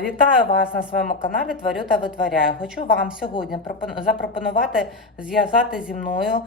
Вітаю вас на своєму каналі Творю та витворяю. Хочу вам сьогодні запропонувати зв'язати зі мною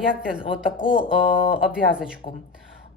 як таку обв'язочку.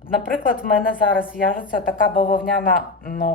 Наприклад, в мене зараз в'яжеться така бавовняна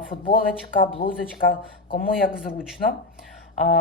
футболочка, блузочка, кому як зручно.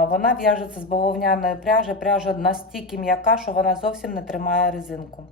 Вона в'яжеться з бавовняної пряжі. Пряжа настільки м'яка, що вона зовсім не тримає резинку.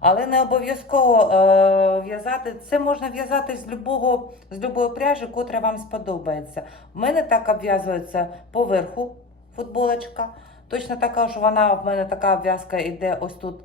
Але не обов'язково е, в'язати. Це можна в'язати з любого з любої пряжі, котра вам сподобається. У мене так обв'язується поверху футболочка. Точно така ж вона в мене така обв'язка йде ось тут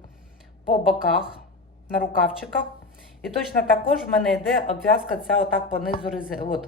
по боках, на рукавчиках. І точно також в мене йде обв'язка ця отак по низу рези... от,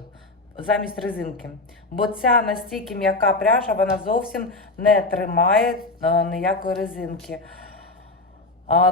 замість резинки. Бо ця настільки м'яка пряжа, вона зовсім не тримає е, ніякої резинки.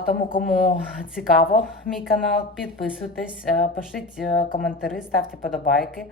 Тому, кому цікаво мій канал, підписуйтесь, е, пишіть е, коментарі, ставте подобайки е,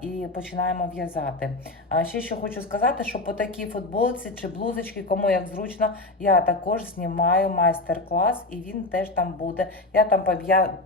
і починаємо в'язати. А ще що хочу сказати, що по такій футболці чи блузочці, кому як зручно, я також знімаю майстер-клас, і він теж там буде. Я там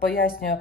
пояснюю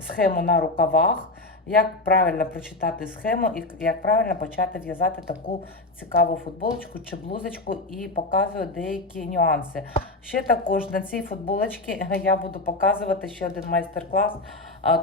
схему на рукавах. Як правильно прочитати схему і як правильно почати в'язати таку цікаву футболочку чи блузочку і показую деякі нюанси. Ще також на цій футболочці я буду показувати ще один майстер-клас,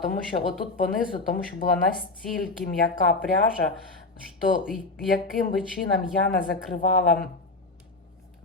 тому що отут понизу, тому що була настільки м'яка пряжа, що яким би чином я не закривала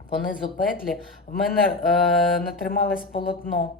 понизу петлі, в мене е, не трималось полотно.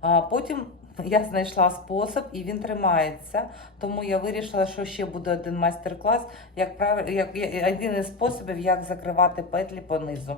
А потім я знайшла спосіб і він тримається. Тому я вирішила, що ще буде один майстер-клас, як прав... як... один із способів, як закривати петлі понизу.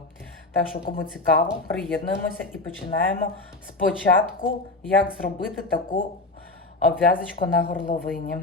Так що, кому цікаво, приєднуємося і починаємо спочатку, як зробити таку обв'язочку на горловині.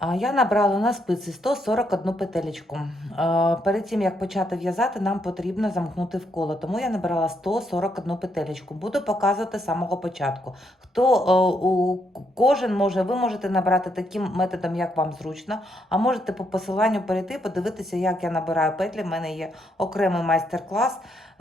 Я набрала на спиці 141 петелечку. Е, Перед тим як почати в'язати, нам потрібно замкнути в коло. Тому я набрала 141 петелечку. Буду показувати з самого початку. Хто е, у кожен може, ви можете набрати таким методом, як вам зручно, а можете по посиланню перейти, подивитися, як я набираю петлі. У мене є окремий майстер-клас,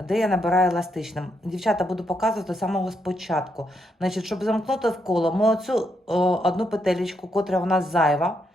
де я набираю еластичним. Дівчата, буду показувати з самого спочатку. Значить, щоб замкнути в коло, ми оцю е, одну петелечку, котра в нас зайва.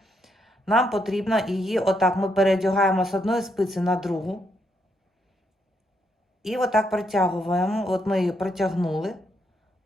Нам потрібно її отак ми передягаємо з одної спиці на другу. І отак протягуємо. От ми її протягнули.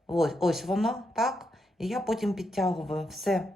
Ось, ось воно, так. І я потім підтягую. Все.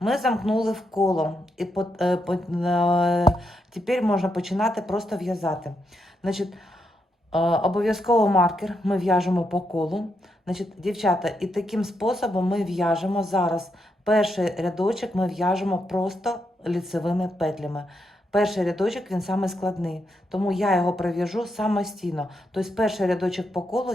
Ми замкнули в коло. І по, е, по, е, тепер можна починати просто в'язати. Значить, е, обов'язково маркер ми в'яжемо по колу. Значить, дівчата, і таким способом ми в'яжемо зараз. Перший рядочок ми в'яжемо просто ліцевими петлями. Перший рядочок він саме складний, тому я його пров'яжу самостійно. Тобто перший рядочок по колу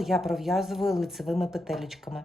я пров'язую лицевими петелечками.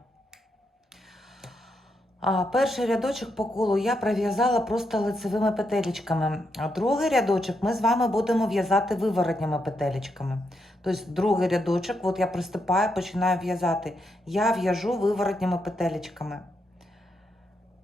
А перший рядочок по колу я пров'язала просто лицевими петелечками. А другий рядочок ми з вами будемо в'язати виворотніми петелечками. Тобто другий рядочок, от я приступаю, починаю в'язати. Я в'яжу виворотніми петелечками.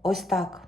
Ось так.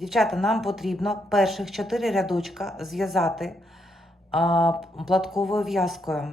Дівчата, нам потрібно перших чотири рядочка зв'язати платковою в'язкою.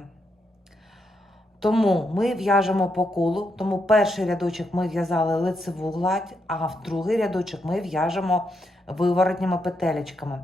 Тому ми в'яжемо по колу, тому перший рядочок ми в'язали лицеву гладь, а в другий рядочок ми в'яжемо виворотніми петелечками.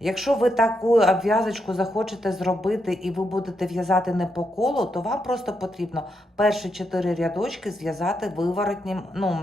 Якщо ви таку обв'язочку захочете зробити і ви будете в'язати не по колу, то вам просто потрібно перші чотири рядочки зв'язати виворотнім, ну,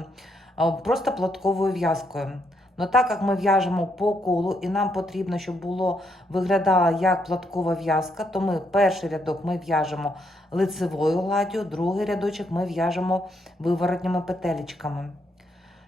просто платковою в'язкою. Ну так як ми в'яжемо по колу, і нам потрібно, щоб було виглядало як платкова в'язка, то ми перший рядок ми в'яжемо лицевою гладдю, другий рядочок ми в'яжемо виворотніми петелечками.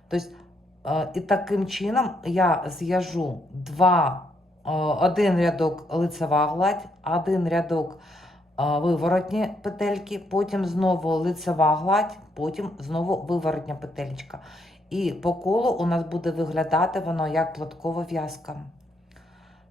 Тобто, е, і таким чином я зв'яжу два, е, один рядок лицева гладь, один рядок е, виворотні петельки, потім знову лицева гладь, потім знову виворотня петелька. І по колу у нас буде виглядати воно як платкова в'язка.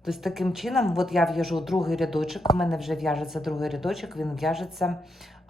Тобто таким чином, от я в'яжу другий рядочок, у мене вже в'яжеться другий рядочок, він в'яжеться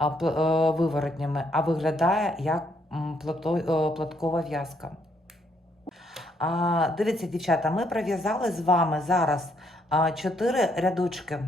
е, виворотнями, а виглядає як е, платкова в'язка. Дивіться, дівчата, ми пров'язали з вами зараз а, 4 рядочки.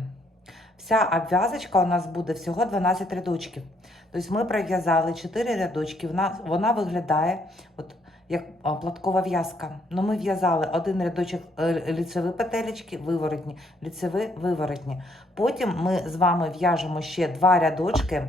Вся обв'язочка у нас буде всього 12 рядочків. Тобто ми пров'язали 4 рядочки, вона, вона виглядає, от як платкова в'язка. Ну, ми в'язали один рядочок е, ліцеві петелечки, виворотні, ліцеві, виворотні. Потім ми з вами в'яжемо ще два рядочки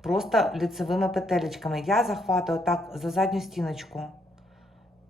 просто ліцевими петелечками. Я захватую так за задню стіночку.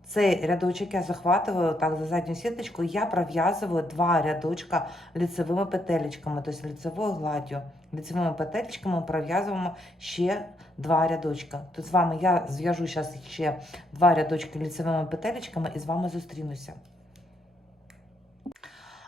Цей рядочок я захватую так за задню сіточку, я пров'язую два рядочка ліцевими петелечками, тобто ліцевою гладдю. Ліцевими петелечками пров'язуємо ще два рядочка. Тут з вами я зв'яжу зараз ще два рядочки ліцевими петелечками і з вами зустрінуся.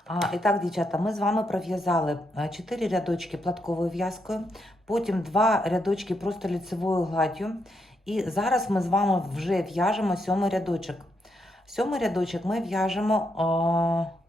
А, і так, дівчата, ми з вами пров'язали 4 рядочки платковою в'язкою, потім два рядочки просто ліцевою гладдю. І зараз ми з вами вже в'яжемо сьомий рядочок. Сьомий рядочок ми в'яжемо о,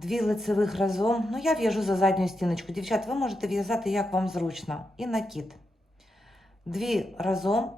дві лицевих разом. Ну, я в'яжу за задню стіночку. Дівчат, ви можете в'язати як вам зручно. І накид. Дві разом.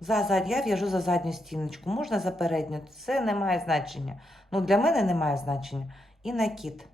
За, зад- я в'яжу за задню стіночку, можна за передню. Це не має значення. Ну, для мене не має значення. І накид.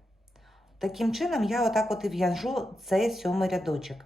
Таким чином, я отак от і в'яжу цей сьомий рядочок.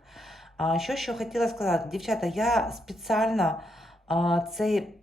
А що ще хотіла сказати, дівчата, я спеціально а, цей,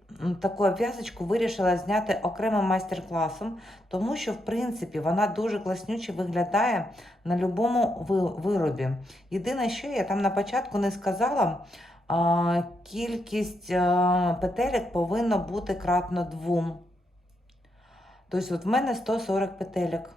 таку обв'язочку вирішила зняти окремим майстер-класом, тому що, в принципі, вона дуже класнюче виглядає на будь-якому виробі. Єдине, що я там на початку не сказала, кількість а, петелек повинна бути кратно двом. Тобто, от в мене 140 петелек.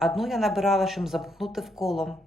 Одну я набирала, щоб замкнути в коло.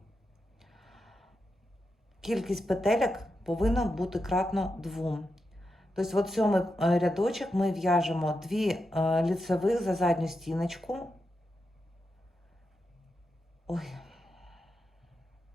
Кількість петелек повинна бути кратно двом. Тобто, от сьомий е, рядочок ми в'яжемо дві е, ліцевих за задню стіночку. Ой.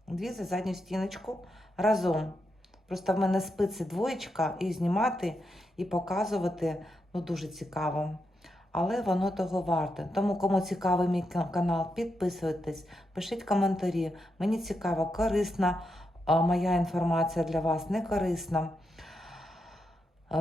Дві за задню стіночку разом. Просто в мене спиці двоєчка, і знімати, і показувати ну, дуже цікаво. Але воно того варте. Тому, кому цікавий мій канал, підписуйтесь, пишіть коментарі. Мені цікаво, корисна моя інформація для вас, не корисна.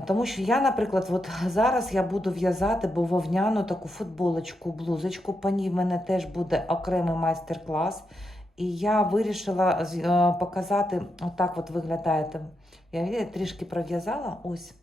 Тому що я, наприклад, от зараз я буду в'язати бавовняну таку футболочку, блузочку. По ній в мене теж буде окремий майстер-клас. І я вирішила е, показати, отак от виглядає. Я трішки пров'язала. Ось.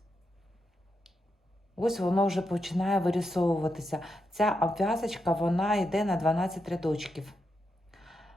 Ось воно вже починає вирісовуватися. Ця обв'язочка вона йде на 12 рядочків.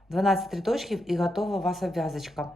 12 рядочків і готова у вас обв'язочка.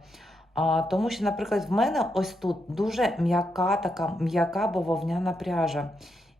Тому що, наприклад, в мене ось тут дуже м'яка така м'яка бавовняна пряжа.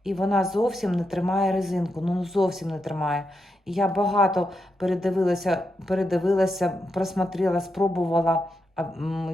І вона зовсім не тримає резинку. Ну зовсім не тримає. І я багато передивилася, передивилася, просмотрела, спробувала,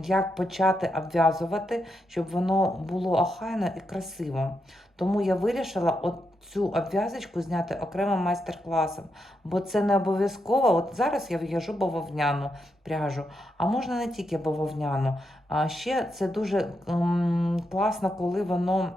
як почати обв'язувати, щоб воно було охайно і красиво. Тому я вирішила цю обв'язочку зняти окремим майстер-класом, бо це не обов'язково. От зараз я в'яжу бавовняну пряжу, а можна не тільки бавовняну. А ще це дуже ем, класно, коли воно.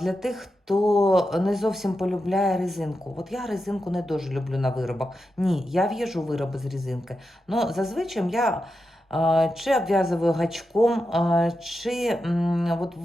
Для тих, хто не зовсім полюбляє резинку. От я резинку не дуже люблю на виробах. Ні, я в'яжу вироби з резинки. Ну, зазвичай я чи обв'язую гачком, чи от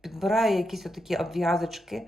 підбираю якісь отакі обв'язочки,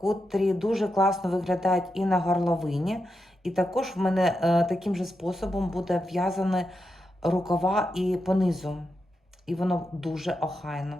котрі дуже класно виглядають і на горловині. І також в мене е, таким же способом буде в'язане рукава і понизу. І воно дуже охайно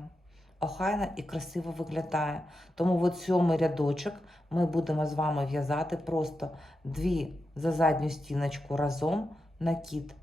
охайно і красиво виглядає. Тому от сьомий рядочок ми будемо з вами в'язати просто дві за задню стіночку разом накид.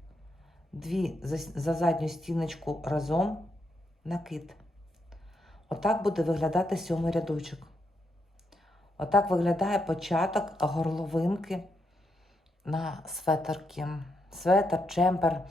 Дві за задню стіночку разом накид. Отак буде виглядати сьомий рядочок. Отак виглядає початок горловинки на светерки. Светер, чемпер,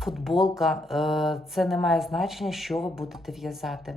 футболка. Е, Це не має значення, що ви будете в'язати.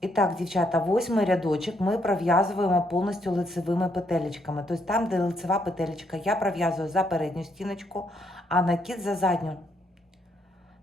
І так, дівчата, восьмий рядочок ми пров'язуємо повністю лицевими петелечками. Тобто там, де лицева петелечка, я пров'язую за передню стіночку, а накид за задню.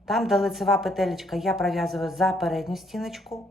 Там, де лицева петелечка, я пров'язую за передню стіночку,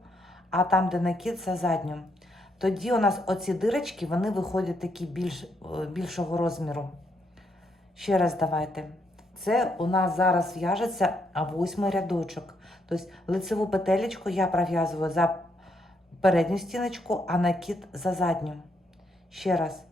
а там, де накид, за задню. Тоді у нас оці дирочки вони виходять такі більш, е, більшого розміру. Ще раз давайте. Це у нас зараз в'яжеться восьмий рядочок. Тобто лицеву петелечку я пров'язую за передню стіночку, а накид за задню. Ще раз.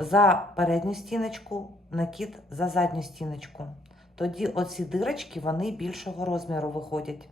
За передню стіночку, накид за задню стіночку. Тоді оці дирочки вони більшого розміру виходять.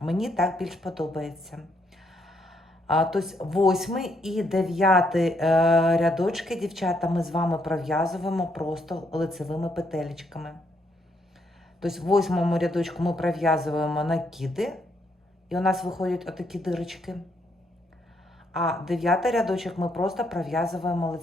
Мені так більш подобається. А, тобто восьмий і дев'ятий е, рядочки, дівчата, ми з вами пров'язуємо просто лицевими петелечками. Тобто в восьмому рядочку ми пров'язуємо накиди, і у нас виходять отакі дирочки. А дев'ятий рядочок ми просто пров'язуємо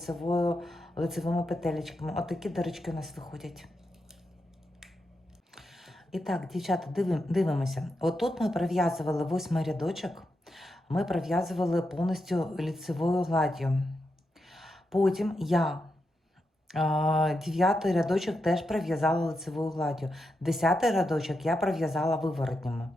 лицевими петелечками. Отакі дирочки у нас виходять. І так, дівчата, дивим, дивимося. Отут ми пров'язували восьмий рядочок, ми пров'язували повністю лицевою гладдю. Потім я дев'ятий рядочок теж пров'язала лицевою гладдю. Десятий рядочок я пров'язала виворотнями.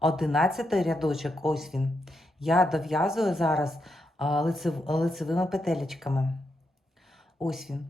Одинадцятий рядочок, ось він. Я дов'язую зараз лицевими петелечками. Ось він.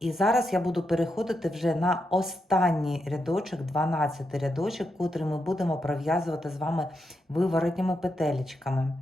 І зараз я буду переходити вже на останній рядочок, 12 рядочок, котрий ми будемо пров'язувати з вами виворотніми петелечками.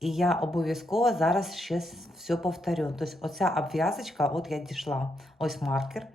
І я обов'язково зараз ще все повторю. Тобто, оця обв'язочка, от я дійшла, ось маркер.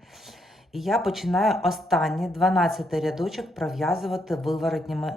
І я починаю останній 12 рядочок пров'язувати виворотніми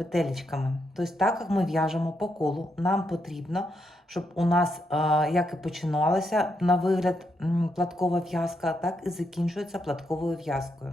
петелечками. Тобто, так як ми в'яжемо по колу, нам потрібно, щоб у нас, е, як і починалася на вигляд платкова в'язка, так і закінчується платковою в'язкою.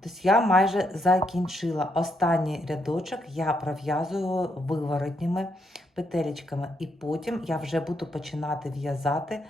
Тобто я майже закінчила останній рядочок, я пров'язую виворотніми петелечками, і потім я вже буду починати в'язати.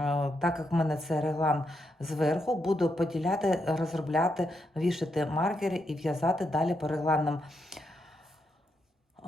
Е, Так як в мене це реглан зверху, буду поділяти, розробляти, вішати маркери і в'язати далі по регланним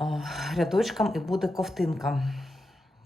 е, рядочкам і буде ковтинка.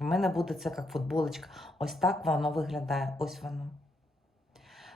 У мене буде це як футболочка. Ось так воно виглядає. Ось воно.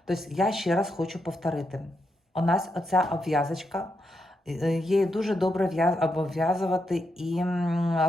Тобто я ще раз хочу повторити. У нас оця обв'язочка. е, Її дуже добре в'яз- обв'язувати і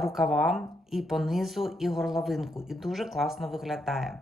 рукава, і по низу, і горловинку. І дуже класно виглядає.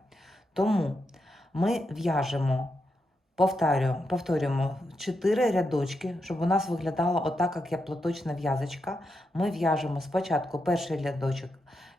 Тому ми в'яжемо, повторюємо, повторюємо 4 рядочки, щоб у нас виглядало отак, як я платочна в'язочка. Ми в'яжемо спочатку перший рядочок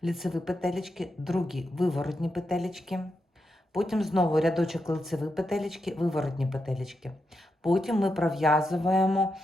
ліцеві петелечки, другий виворотні петелечки. Потім знову рядочок лицеві петелечки, виворотні петелечки. Потім ми пров'язуємо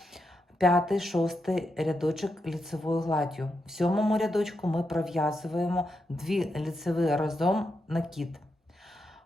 п'ятий, шостий рядочок ліцевою гладдю. В сьомому рядочку ми пров'язуємо дві ліцеві разом накид.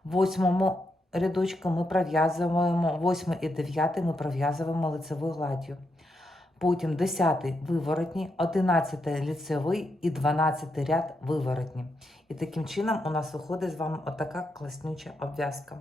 Восьмому рядочку ми пров'язуємо восьмий і дев'ятий ми пров'язуємо лицевою гладдю. Потім 10 виворотні, 11 ліцевий і 12 ряд виворотні. І таким чином у нас виходить з вами отака класнюча обв'язка.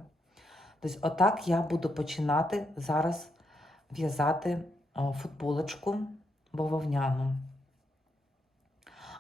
Тобто, отак я буду починати зараз в'язати футболочку бавовняну.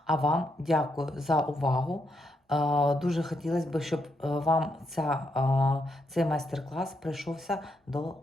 А вам дякую за увагу. Е, Дуже хотілося б, щоб е, вам ця, е, цей майстер-клас прийшовся до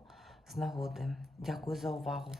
з нагоди. Дякую за увагу.